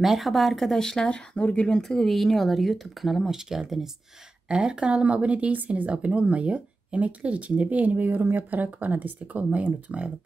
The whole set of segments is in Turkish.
Merhaba arkadaşlar. Nurgül'ün Tığ ve İğneoları YouTube kanalıma hoş geldiniz. Eğer kanalıma abone değilseniz abone olmayı, emekler için de beğeni ve yorum yaparak bana destek olmayı unutmayalım.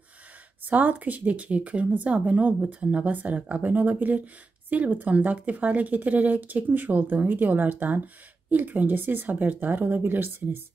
Sağ köşedeki kırmızı abone ol butonuna basarak abone olabilir. Zil butonunu da aktif hale getirerek çekmiş olduğum videolardan ilk önce siz haberdar olabilirsiniz.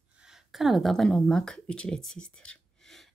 Kanala da abone olmak ücretsizdir.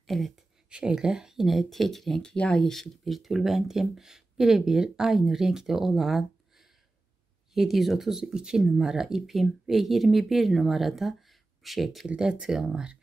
Evet şöyle yine tek renk yağ yeşil bir tülbentim birebir aynı renkte olan 732 numara ipim ve 21 numarada bu şekilde tığım var.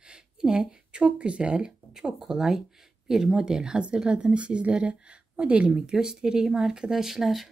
Yine çok güzel, çok kolay bir model hazırladım sizlere. Modelimi göstereyim arkadaşlar.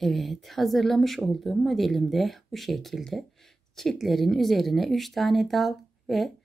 Evet, hazırlamış olduğum modelimde bu şekilde çitlerin üzerine 3 tane dal ve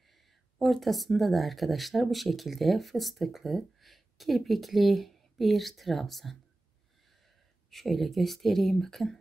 ortasında da arkadaşlar bu şekilde fıstıklı, kirpikli bir trabzan. Şöyle göstereyim bakın.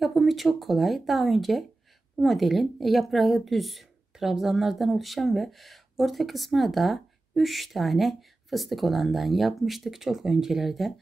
Yapımı çok kolay. Daha önce bu modelin yaprağı düz trabzanlardan oluşan ve orta kısmına da 3 tane fıstık olandan yapmıştık çok öncelerden.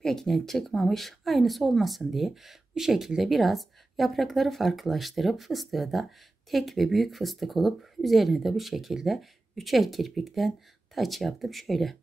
Pek net çıkmamış aynısı olmasın diye bu şekilde biraz yaprakları farklılaştırıp fıstığı da tek ve büyük fıstık olup üzerine de bu şekilde üçer kirpikten taç yaptım. Şöyle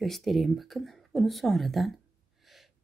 göstereyim bakın. Bunu sonradan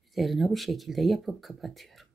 üzerine bu şekilde yapıp kapatıyorum.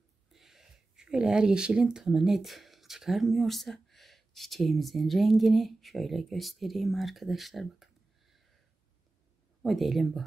Şöyle eğer yeşilin tonu net çıkarmıyorsa çiçeğimizin rengini şöyle göstereyim arkadaşlar bakın. Modelim bu.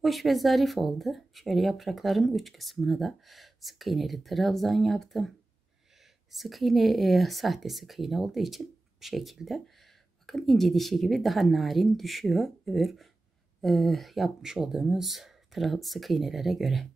Hoş ve zarif oldu. Şöyle yaprakların uç kısmını da sık iğneli trabzan yaptım. Sık iğne e, sahte sık iğne olduğu için bu şekilde bakın ince dişi gibi daha narin düşüyor. Öbür e, yapmış olduğumuz sık iğnelere göre.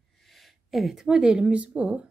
Evet modelimiz bu.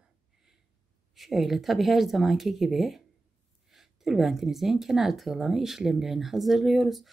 Şöyle tabi her zamanki gibi tülbentimizin kenar tığlama işlemlerini hazırlıyoruz.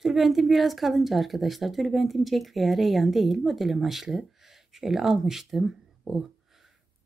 Tülbentim biraz kalınca arkadaşlar. Tülbentim cek veya reyyan değil model amaçlı. Şöyle almıştım. Bu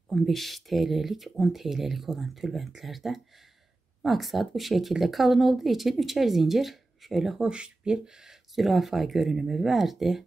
15 TL'lik 10 TL'lik olan tülbentlerden. Maksat bu şekilde kalın olduğu için üçer zincir şöyle hoş bir zürafa görünümü verdi.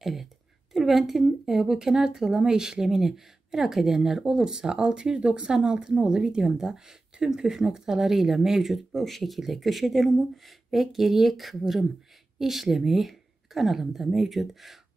Evet. Tülbentin e, bu kenar tığlama işlemini merak edenler olursa 696 nolu videomda tüm püf noktalarıyla mevcut bu şekilde köşe dönümü ve geriye kıvırım işlemi kanalımda mevcut.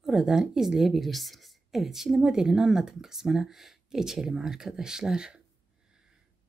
Oradan izleyebilirsiniz. Evet şimdi modelin anlatım kısmına geçelim arkadaşlar.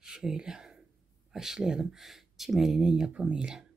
Şöyle başlayalım çimelinin yapımıyla.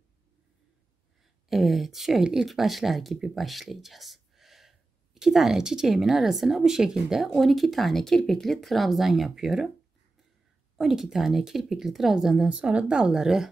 Evet şöyle ilk başlar gibi başlayacağız. İki tane çiçeğimin arasına bu şekilde 12 tane kirpikli trabzan yapıyorum. 12 tane kirpikli trabzandan sonra dalları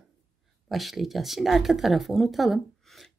başlayacağız. Şimdi arka tarafı unutalım.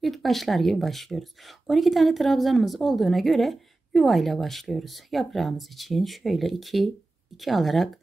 İlk başlar gibi başlıyoruz. 12 tane trabzanımız olduğuna göre yuvayla başlıyoruz. Yaprağımız için şöyle 2 2 alarak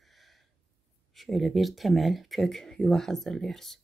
şöyle bir temel kök yuva hazırlıyoruz.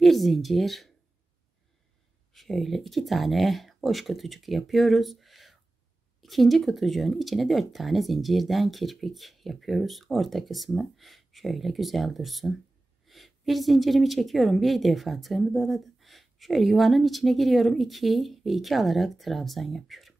Bir zincir şöyle iki tane boş kutucuk yapıyoruz. İkinci kutucuğun içine dört tane zincirden kirpik yapıyoruz. Orta kısmı şöyle güzel dursun. Bir zincirimi çekiyorum. Bir defa tığımı doladım. Şöyle yuvanın içine giriyorum. 2 ve 2 alarak trabzan yapıyorum.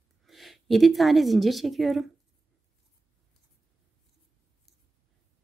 7 tane zincir çekiyorum.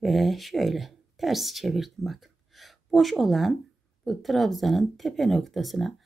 Ve şöyle ters çevirdim bakın. Boş olan bu trabzanın tepe noktasına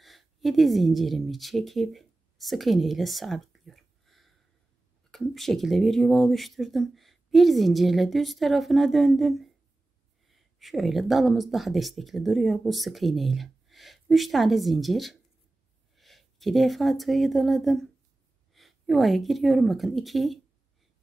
7 zincirimi çekip sık iğne ile sabitliyorum. Bakın bu şekilde bir yuva oluşturdum. Bir zincirle düz tarafına döndüm. Şöyle dalımız daha destekli duruyor bu sık iğne ile. 3 tane zincir. 2 defa tığı doladım. Yuvaya giriyorum. Bakın 2,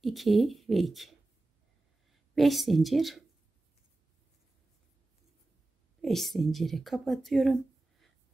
2 ve 2. 5 zincir. 5 zinciri kapatıyorum.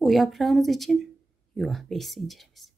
Bu yaprağımız için yuva 5 zincirimiz.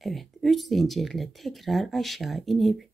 Evet 3 zincirle tekrar aşağı inip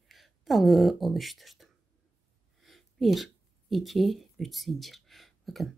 dalı oluşturdum. 1 2 3 zincir. Bakın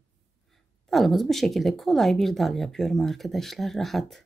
dalımız bu şekilde kolay bir dal yapıyorum arkadaşlar. Rahat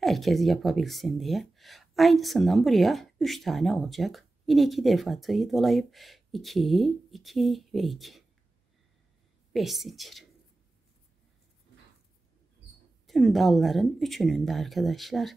herkes yapabilsin diye. Aynısından buraya 3 tane olacak. Yine 2 defa tığı dolayıp 2 2 ve 2 5 zincir. Tüm dalların üçünün de arkadaşlar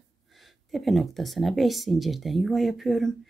tepe noktasına 5 zincirden yuva yapıyorum.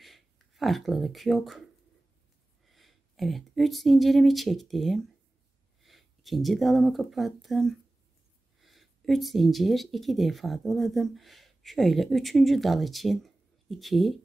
Farklılık yok. Evet 3 zincirimi çektim. İkinci dalımı kapattım. 3 zincir 2 defa doladım. Şöyle üçüncü dal için 2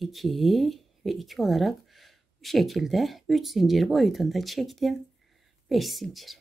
2 ve 2 olarak bu şekilde 3 zincir boyutunda çektim. 5 zincir.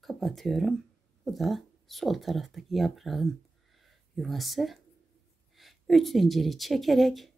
Kapatıyorum. Bu da sol taraftaki yaprağın yuvası. 3 zinciri çekerek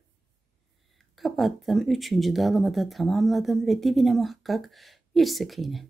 kapattım. Üçüncü dalımı da tamamladım ve dibine muhakkak bir sık iğne.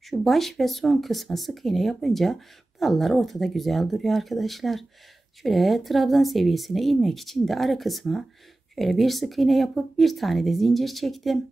Şu baş ve son kısma sık iğne yapınca dallar ortada güzel duruyor arkadaşlar. Şöyle trabzan seviyesine inmek için de ara kısma şöyle bir sık iğne yapıp bir tane de zincir çektim.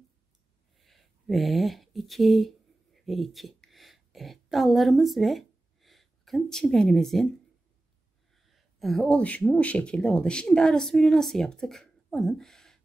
Ve 2 ve 2. Evet dallarımız ve bakın çimenimizin e, oluşumu bu şekilde oldu. Şimdi ara suyunu nasıl yaptık? Onun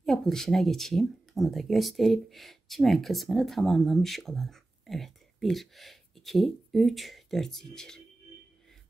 yapılışına geçeyim. Onu da gösterip çimen kısmını tamamlamış olalım. Evet 1, 2, 3, 4 zincir.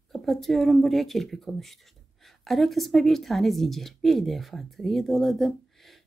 Kapatıyorum buraya kirpik oluşturdum. Ara kısma bir tane zincir. Bir defa tığı doladım.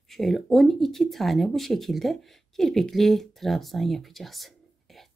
Şöyle 12 tane bu şekilde kirpikli trabzan yapacağız. Evet.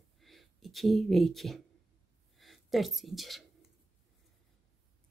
2 ve 2. 4 zincir.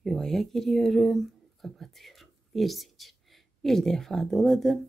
Yuvaya giriyorum. Kapatıyorum. Bir zincir. Bir defa doladım.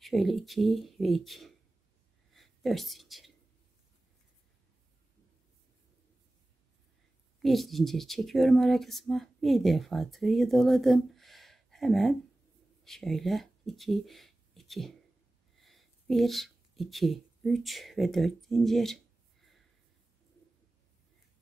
Şöyle 2 ve 2. 4 zincir. Bir zincir çekiyorum ara kısma. Bir defa tığı doladım. Hemen şöyle 2 2 1 2 3 ve 4 zincir.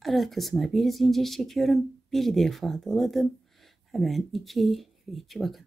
Ara kısma bir zincir çekiyorum. Bir defa doladım. Hemen 2 ve 2 bakın.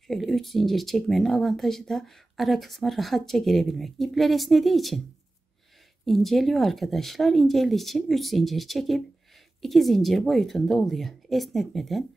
Şöyle 3 zincir çekmenin avantajı da ara kısma rahatça girebilmek. İpler esnediği için inceliyor arkadaşlar. İnceldiği için 3 zincir çekip 2 zincir boyutunda oluyor. Esnetmeden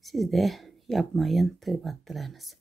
siz de yapmayın tığ battılarınız.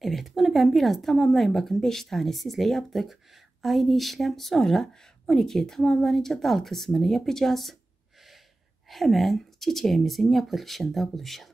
Evet bunu ben biraz tamamlayayım. Bakın 5 tane sizle yaptık. Aynı işlem sonra 12 tamamlanınca dal kısmını yapacağız. Hemen çiçeğimizin yapılışında buluşalım.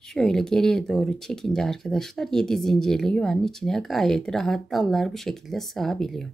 Şöyle geriye doğru çekince arkadaşlar 7 zincirli yuvanın içine gayet rahat dallar bu şekilde sığabiliyor.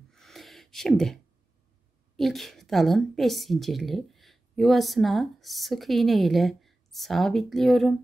Şimdi ilk dalın 5 zincirli yuvasına sık iğne ile sabitliyorum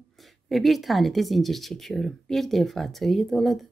ve bir tane de zincir çekiyorum. Bir defa tığı doladım.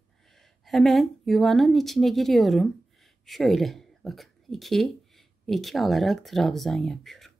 Hemen yuvanın içine giriyorum. Şöyle bakın 2 2 alarak trabzan yapıyorum.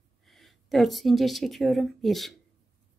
4 zincir çekiyorum. 1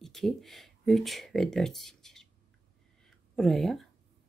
2 3 ve 4 zincir. Buraya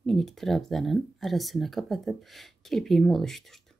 minik trabzanın arasını kapatıp kirpiğimi oluşturdum.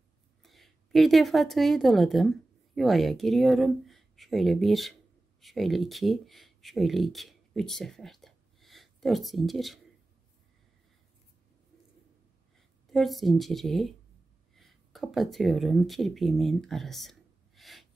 Bir defa tığı doladım. Yuvaya giriyorum. Şöyle bir, şöyle iki, şöyle iki, üç seferde. Dört zincir. Dört zinciri kapatıyorum kirpiğimin arasını.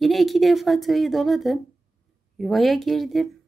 Yine iki defa tığı doladım. Yuvaya girdim.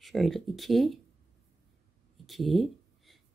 Şöyle 2 2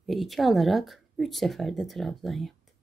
ve 2 alarak 3 seferde trabzan yaptım.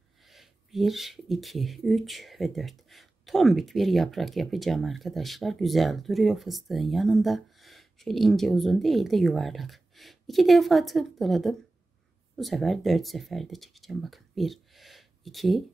1 2 3 ve 4. Tombik bir yaprak yapacağım arkadaşlar. Güzel duruyor fıstığın yanında. Şöyle ince uzun değil de yuvarlak. 2 defa tığım doladım. Bu sefer 4 seferde çekeceğim. Bakın 1 2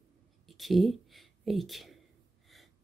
2 ve 2.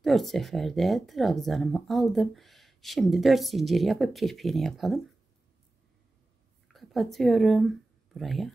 4 seferde trabzanımı aldım. Şimdi 4 zincir yapıp kirpiğini yapalım kapatıyorum buraya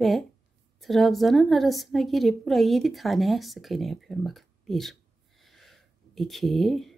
ve trabzanın arasına girip buraya 7 tane sık iğne yapıyorum bakın 1 2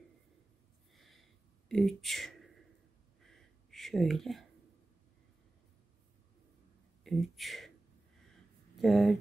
3 şöyle 3 4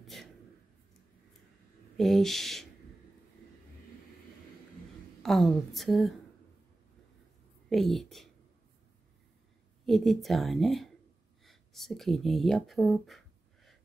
5 6 ve 7 7 tane sık iğneyi yapıp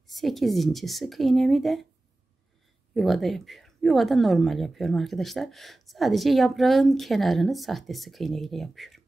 8. sık iğnemi de yuvada yapıyorum. Yuvada normal yapıyorum arkadaşlar. Sadece yaprağın kenarını sahte sık iğne ile yapıyorum.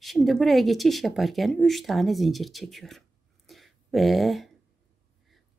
Şimdi buraya geçiş yaparken 3 tane zincir çekiyorum. Ve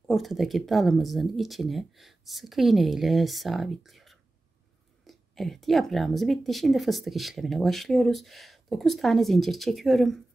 ortadaki dalımızın içine sık iğne ile sabitliyorum. Evet yaprağımız bitti. Şimdi fıstık işlemine başlıyoruz. 9 tane zincir çekiyorum.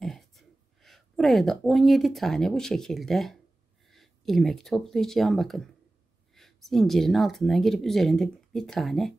Evet. Buraya da 17 tane bu şekilde ilmek toplayacağım. Bakın. Zincirin altından girip üzerinde bir tane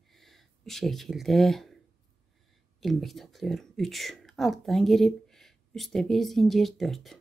bu şekilde ilmek topluyorum. 3 alttan girip üstte bir zincir 4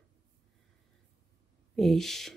5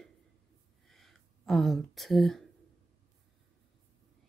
6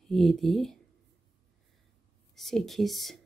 7 8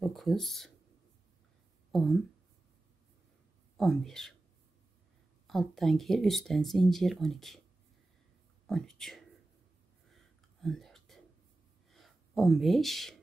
9 10 11 alttan gir üstten zincir 12 13 14 15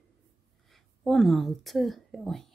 16 ve 17 Evet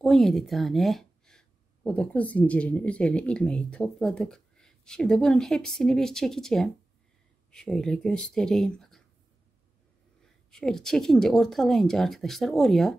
17 tane bu 9 zincirin üzerine ilmeği topladık. Şimdi bunun hepsini bir çekeceğim. Şöyle göstereyim. Şöyle çekince ortalayınca arkadaşlar oraya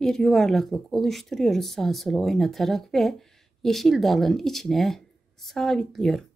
bir yuvarlaklık oluşturuyoruz sağa sola oynatarak ve yeşil dalın içine sabitliyorum.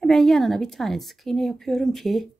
Hemen yanına bir tane sık iğne yapıyorum ki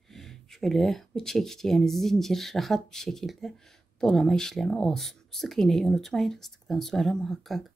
şöyle bu çekeceğimiz zincir rahat bir şekilde dolama işlemi olsun. Sık iğneyi unutmayın fıstıktan sonra muhakkak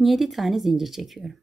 17 tane zincir çekiyorum.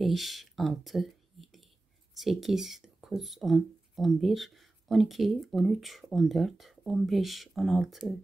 5, 6, 7, 8, 9, 10, 11, 12, 13, 14, 15, 16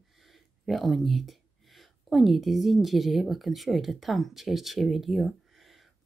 ve 17. 17 zinciri bakın şöyle tam çerçeveliyor.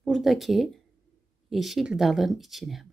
Buradaki yeşil dalın içine.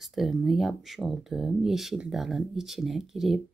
Fıstığımı yapmış olduğum yeşil dalın içine girip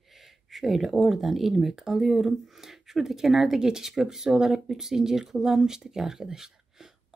şöyle oradan ilmek alıyorum. Şurada kenarda geçiş köprüsü olarak 3 zincir kullanmıştık ya arkadaşlar.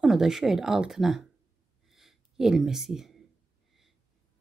Onu da şöyle altına gelmesi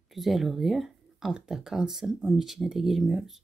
güzel oluyor. Altta kalsın. Onun içine de girmiyoruz.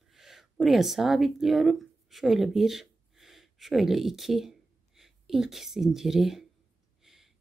Buraya sabitliyorum. Şöyle bir, şöyle iki, ilk zinciri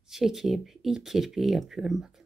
çekip ilk kirpiği yapıyorum. Bakın.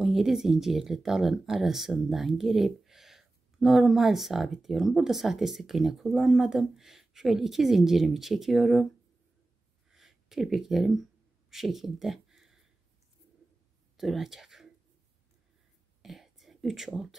17 zincirli dalın arasından girip normal sabitliyorum. Burada sahte sık iğne kullanmadım. Şöyle iki zincirimi çekiyorum. Kirpiklerim bu şekilde duracak. Evet, 3 oldu.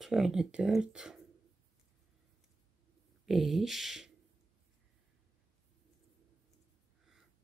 Şöyle 4 5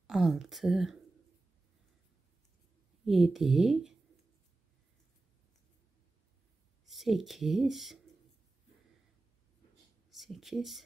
6 7 8 8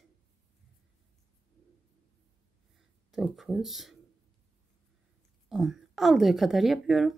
9 10 aldığı kadar yapıyorum.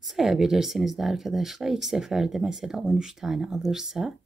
Sayabilirsiniz de arkadaşlar. İlk seferde mesela 13 tane alırsa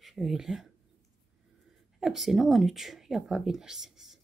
şöyle hepsini 13 yapabilirsiniz.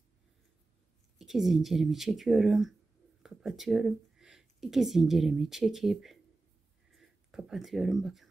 2 zincirimi çekiyorum kapatıyorum 2 zincirimi çekip kapatıyorum bakın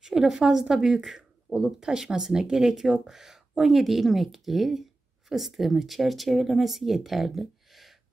şöyle fazla büyük olup taşmasına gerek yok 17 ilmekli fıstığımı çerçevelemesi yeterli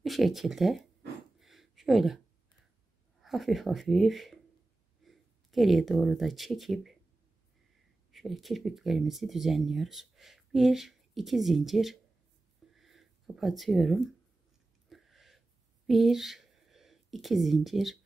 bu şekilde şöyle hafif hafif geriye doğru da çekip şöyle kirpiklerimizi düzenliyoruz. Bir, iki zincir kapatıyorum. Bir, iki zincir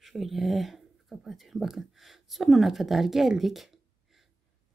şöyle kapatıyorum. Bakın sonuna kadar geldik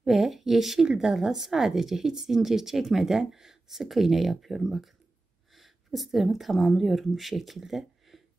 ve yeşil dala sadece hiç zincir çekmeden sık iğne yapıyorum bakın. Fıstığımı tamamlıyorum bu şekilde.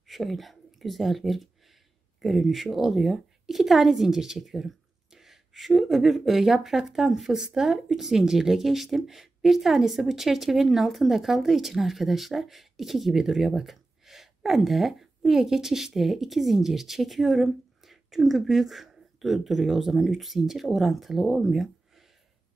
Şöyle güzel bir görünüşü oluyor. İki tane zincir çekiyorum. Şu öbür e, yapraktan fıstığa 3 zincirle geçtim. Bir tanesi bu çerçevenin altında kaldığı için arkadaşlar iki gibi duruyor bakın. Ben de buraya geçişte iki zincir çekiyorum. Çünkü büyük duruyor o zaman 3 zincir orantılı olmuyor.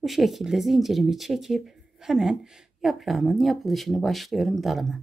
Bu şekilde zincirimi çekip hemen yaprağımın yapılışını başlıyorum dalıma.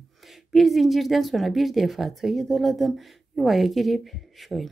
Bir zincirden sonra bir defa tığı doladım. Yuvaya girip şöyle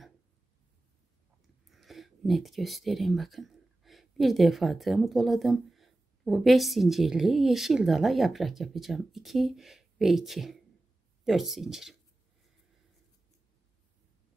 net göstereyim bakın. Bir defa tığımı doladım. Bu 5 zincirli yeşil dala yaprak yapacağım. 2 ve 2. 4 zincir.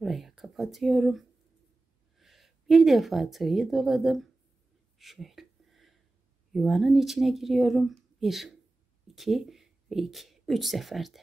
Buraya kapatıyorum. Bir defa tığı doladım. Şöyle. Yuvanın içine giriyorum. 1 2 ve 2. 3 seferde.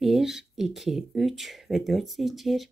1, 2, 3 ve 4 zincir.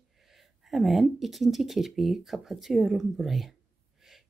Hemen ikinci kirpiği kapatıyorum buraya.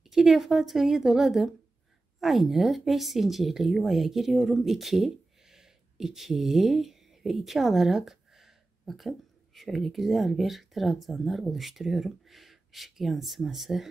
İki defa tığı doladım. Aynı 5 zincirle yuvaya giriyorum. 2, 2 ve 2 alarak bakın şöyle güzel bir trabzanlar oluşturuyorum. Işık yansıması.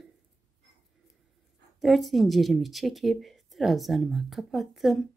4 zincirimi çekip trabzanıma kapattım.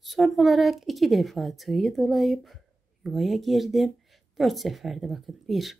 Son olarak iki defa tığı dolayıp yuvaya girdim. 4 seferde bakın 1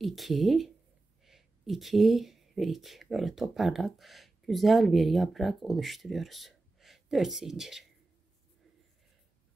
2 2 ve 2 böyle toparlak güzel bir yaprak oluşturuyoruz. 4 zincir.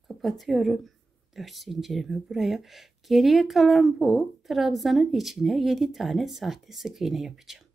Kapatıyorum. 4 zincirimi buraya. Geriye kalan bu trabzanın içine 7 tane sahte sık iğne yapacağım.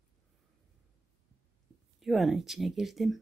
Yuvanın içine girdim.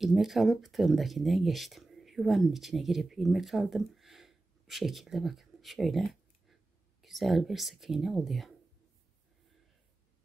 ilmek alıp tığımdakinden geçtim. Yuvanın içine girip ilmek aldım. Bu şekilde bakın. Şöyle güzel bir sık iğne oluyor.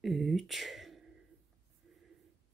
3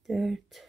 4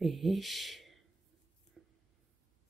5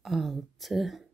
6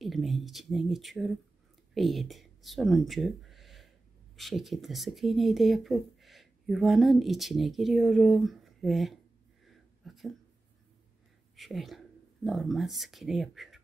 ilmeğin içinden geçiyorum ve 7 sonuncu bu şekilde sık iğneyi de yapıp yuvanın içine giriyorum ve bakın şöyle normal sık iğne yapıyorum.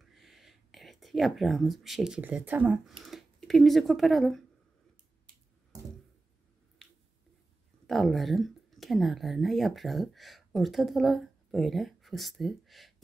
Evet yaprağımız bu şekilde. Tamam ipimizi koparalım. Dalların kenarlarına yaprağı orta dala böyle fıstığı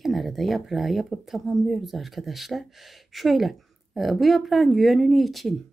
kenara yaprağı yapıp tamamlıyoruz arkadaşlar. Şöyle e, bu yaprağın yönünü için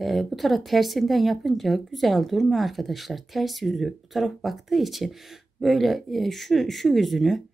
e, bu taraf tersinden yapınca güzel durmuyor arkadaşlar. Ters yüzü bu taraf baktığı için böyle e, şu, şu yüzünü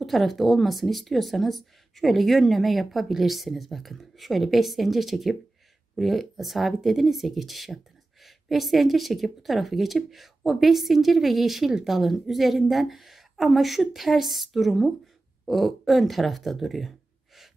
bu tarafta olmasını istiyorsanız şöyle yönleme yapabilirsiniz. Bakın şöyle 5 zincir çekip buraya sabitlediniz ya geçiş yaptınız. 5 zincir çekip bu tarafı geçip o 5 zincir ve yeşil dalın üzerinden ama şu ters durumu o ön tarafta duruyor.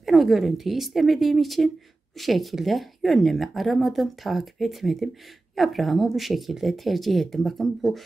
Ben o görüntüyü istemediğim için bu şekilde yönlemi aramadım, takip etmedim. Yaprağımı bu şekilde tercih ettim. Bakın bu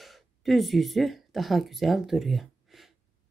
düz yüzü daha güzel duruyor.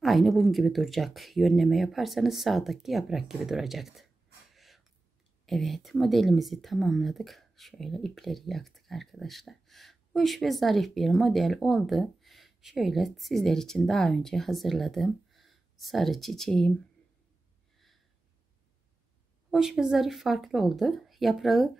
Aynı bunun gibi duracak. Yönleme yaparsanız sağdaki yaprak gibi duracaktı. Evet modelimizi tamamladık. Şöyle ipleri yaktık arkadaşlar. Hoş ve zarif bir model oldu. Şöyle sizler için daha önce hazırladığım sarı çiçeğim. Hoş ve zarif farklı oldu. Yaprağı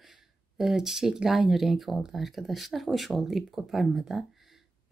e, çiçekle aynı renk oldu arkadaşlar. Hoş oldu ip koparmadan.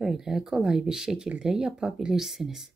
Böyle kolay bir şekilde yapabilirsiniz.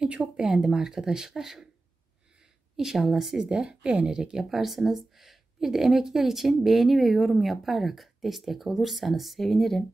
Ben çok beğendim arkadaşlar. İnşallah siz de beğenerek yaparsınız. Bir de emekler için beğeni ve yorum yaparak destek olursanız sevinirim.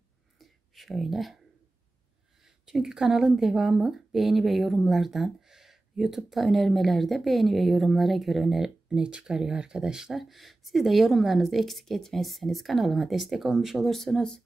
Şöyle. Çünkü kanalın devamı beğeni ve yorumlardan, YouTube'da önermelerde beğeni ve yorumlara göre öne, çıkarıyor arkadaşlar. Siz de yorumlarınızı eksik etmezseniz kanalıma destek olmuş olursunuz.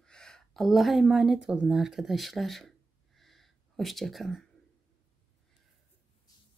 Allah'a emanet olun arkadaşlar. Hoşçakalın.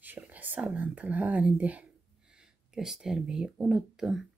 Şöyle sallantılı halinde göstermeyi unuttum.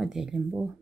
Modelim bu.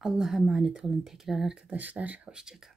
Allah'a emanet olun tekrar arkadaşlar. Hoşçakalın.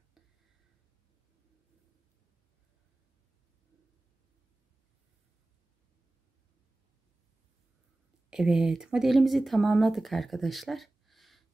Evet modelimizi tamamladık arkadaşlar.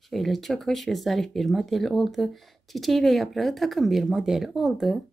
Şöyle çok hoş ve zarif bir model oldu. Çiçeği ve yaprağı takım bir model oldu.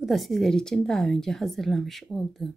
Bu da sizler için daha önce hazırlamış olduğum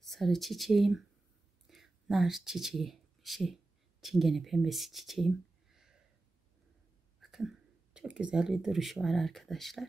sarı çiçeğim nar çiçeği şey çingene pembesi çiçeğim. Bakın çok güzel bir duruşu var arkadaşlar.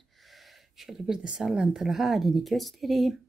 Şöyle bir de sallantılı halini göstereyim.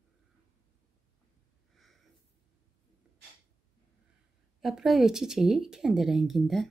Yaprağı ve çiçeği kendi renginden,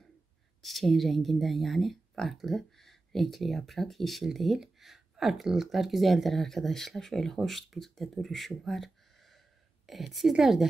çiçeğin renginden yani farklı renkli yaprak, yeşil değil. Farklılıklar güzeldir arkadaşlar. Şöyle hoş bir de duruşu var. Evet sizler de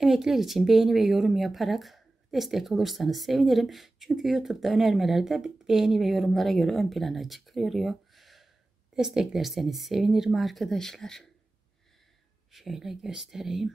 Emekler için beğeni ve yorum yaparak destek olursanız sevinirim. Çünkü YouTube'da önermelerde beğeni ve yorumlara göre ön plana çıkıyor. Desteklerseniz sevinirim arkadaşlar. Şöyle göstereyim.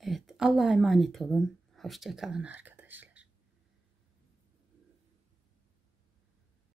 Evet Allah'a emanet olun. Hoşçakalın arkadaşlar.